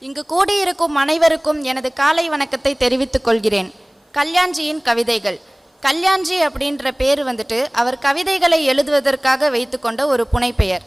இங்கு கூடியிருக்கும் அனைவருக்கும் எனது காலை வணக்கத்தை தெரிவித்துக் கொள்கிறேன். கல்யாண்ஜியின் கவிதைகள். கல்யாண்ஜி அப்படின்ற பேர் வந்துட்டு அவர் கவிதைகளை எழுதுவதற்காக வைத்துக்கொண்ட ஒரு புனைப்பெயர்.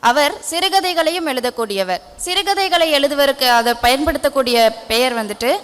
அவர் சிறுகதைகளையும் எழுதக்கூடியவர். சிறுகதைகளை எழுதுவதற்கு அதை பயன்படுத்தக்கூடிய பெயர் வந்துட்டு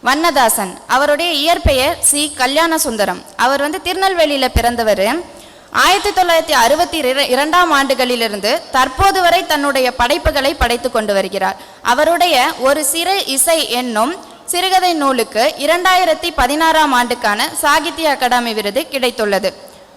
வண்ணதாசன். அவருடைய இயற்பெயர் சி. கல்யாண சுந்தரம் அவர் வந்து திருநெல்வேலியில் பிறந்தவர். ஆயிரத்தி தொள்ளாயிரத்தி அறுபத்தி இரண்டாம் ஆண்டுகளிலிருந்து தற்போது வரை தன்னுடைய படைப்புகளை படைத்து கொண்டு வருகிறார். அவருடைய ஒரு சிறு இசை என்னும் சிறுகதை நூலுக்கு இரண்டாயிரத்தி பதினாறாம் ஆண்டுக்கான சாகித்ய அகாடமி விருது கிடைத்துள்ளது.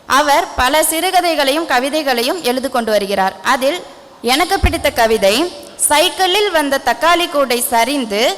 அவர் பல சிறுகதைகளையும் கவிதைகளையும் எழுது கொண்டு வருகிறார். அதில் எனக்கு பிடித்த கவிதை சைக்கிளில் வந்த தக்காளி கூடை சரிந்து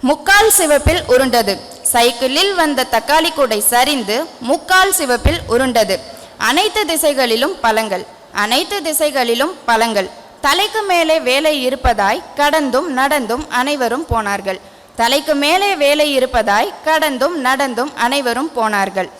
முக்கால் சிவப்பில் உருண்டது. சைக்கிளில் வந்த தக்காளி கூடை சரிந்து முக்கால் சிவப்பில் உருண்டது. அனைத்து திசைகளிலும் பழங்கள் அனைத்து திசைகளிலும் பழங்கள் தலைக்கு மேலே வேலை இருப்பதாய் கடந்தும் நடந்தும் அனைவரும் போனார்கள். தலைக்கு மேலே வேலை இருப்பதாய் கடந்தும் நடந்தும் அனைவரும் போனார்கள்.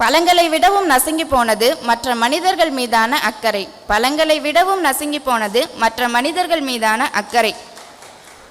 பழங்களை விடவும் நசுங்கி போனது மற்ற மனிதர்கள் மீதான அக்கறை. பழங்களை விடவும் நசுங்கி போனது மற்ற மனிதர்கள் மீதான அக்கறை.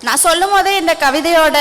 நான் சொல்லும் போதே இந்த கவிதையோட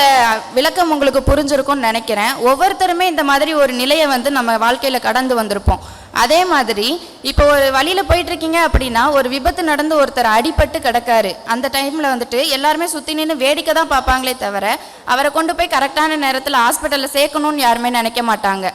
விளக்கம் உங்களுக்கு புரிஞ்சிருக்கும்னு நினைக்கிறேன். ஒவ்வொருத்தருமே இந்த மாதிரி ஒரு நிலையை வந்து நம்ம வாழ்க்கையில் கடந்து வந்திருப்போம். அதே மாதிரி இப்போ ஒரு வழியில் போயிட்டு இருக்கீங்க அப்படின்னா ஒரு விபத்து நடந்து ஒருத்தர் அடிபட்டு கிடக்காரு. அந்த டைமில் வந்துட்டு எல்லாருமே சுற்றி நின்று வேடிக்கை தான் பார்ப்பாங்களே தவிர அவரை கொண்டு போய் கரெக்டான நேரத்தில் ஹாஸ்பிட்டலில் சேர்க்கணும்னு யாருமே நினைக்க மாட்டாங்க.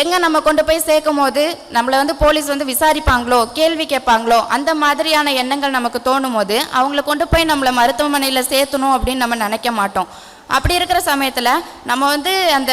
எங்கே நம்ம கொண்டு போய் சேர்க்கும் போது நம்மளை வந்து போலீஸ் வந்து விசாரிப்பாங்களோ கேள்வி கேட்பாங்களோ அந்த மாதிரியான எண்ணங்கள் நமக்கு தோணும் போது அவங்கள கொண்டு போய் நம்மளை மருத்துவமனையில் சேர்த்தணும் அப்படின்னு நம்ம நினைக்க மாட்டோம். அப்படி இருக்கிற சமயத்தில் நம்ம வந்து அந்த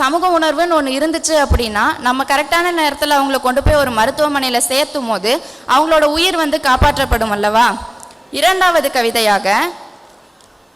சமூக உணர்வுன்னு ஒன்று இருந்துச்சு அப்படின்னா நம்ம கரெக்டான நேரத்தில் அவங்கள கொண்டு போய் ஒரு மருத்துவமனையில் சேர்த்தும் போது அவங்களோட உயிர் வந்து காப்பாற்றப்படும் அல்லவா? இரண்டாவது கவிதையாக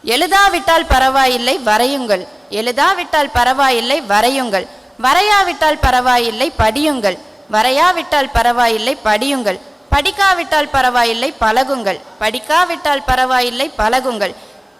எழுதாவிட்டால் பரவாயில்லை வரையுங்கள். எழுதாவிட்டால் பரவாயில்லை வரையுங்கள். வரையாவிட்டால் பரவாயில்லை படியுங்கள். வரையாவிட்டால் பரவாயில்லை படியுங்கள். படிக்காவிட்டால் பரவாயில்லை பழகுங்கள். படிக்காவிட்டால் பரவாயில்லை பழகுங்கள்.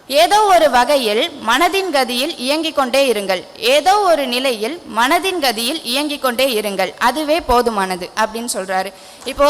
ஏதோ ஒரு வகையில் மனதின் கதியில் இயங்கிக் கொண்டே இருங்கள். ஏதோ ஒரு நிலையில் மனதின் கதியில் இயங்கிக் கொண்டே இருங்கள். அதுவே போதுமானது அப்படின்னு சொல்றாரு. இப்போ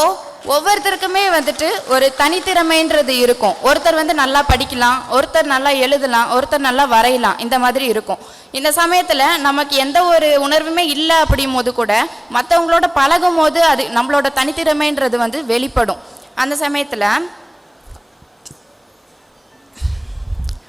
ஒவ்வொருத்தருக்குமே வந்துட்டு ஒரு தனித்திறமைன்றது இருக்கும். ஒருத்தர் வந்து நல்லா படிக்கலாம் ஒருத்தர் நல்லா எழுதலாம் ஒருத்தர் நல்லா வரையலாம் இந்த மாதிரி இருக்கும். இந்த சமயத்தில் நமக்கு எந்த ஒரு உணர்வுமே இல்லை அப்படிங்கும் போது கூட மற்றவங்களோட பழகும் போது அது நம்மளோட தனித்திறமைன்றது வந்து வெளிப்படும். அந்த சமயத்தில்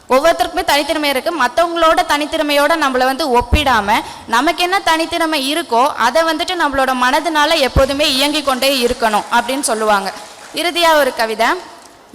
ஒவ்வொருத்தருக்குமே தனித்திறமை இருக்குது மற்றவங்களோட தனித்திறமையோட நம்மளை வந்து ஒப்பிடாமல் நமக்கு என்ன தனித்திறமை இருக்கோ அதை வந்துட்டு நம்மளோட மனதினால எப்போதுமே இயங்கிக் கொண்டே இருக்கணும் அப்படின்னு சொல்லுவாங்க. இறுதியாக ஒரு கவிதை.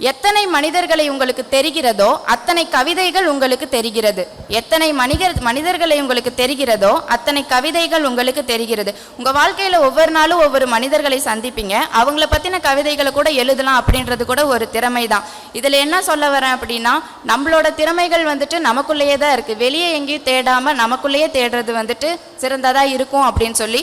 எத்தனை மனிதர்களை உங்களுக்கு தெரிகிறதோ அத்தனை கவிதைகள் உங்களுக்கு தெரிகிறது. எத்தனை மனிதர் மனிதர்களை உங்களுக்கு தெரிகிறதோ அத்தனை கவிதைகள் உங்களுக்கு தெரிகிறது. உங்கள் வாழ்க்கையில் ஒவ்வொரு நாளும் ஒவ்வொரு மனிதர்களை சந்திப்பீங்க. அவங்கள பற்றின கவிதைகளை கூட எழுதலாம் அப்படின்றது கூட ஒரு திறமை தான் இதில் என்ன சொல்ல வரேன் அப்படின்னா நம்மளோட திறமைகள் வந்துட்டு நமக்குள்ளேயே தான் இருக்குது வெளியே எங்கேயும் தேடாமல் நமக்குள்ளேயே தேடுறது வந்துட்டு சிறந்ததாக இருக்கும் அப்படின்னு சொல்லி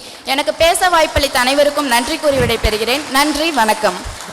எனக்கு பேச வாய்ப்பளித்த அனைவருக்கும் நன்றி கூறி விடைபெறுகிறேன். நன்றி வணக்கம்.